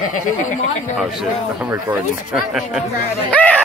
Oh shit, I'm recording.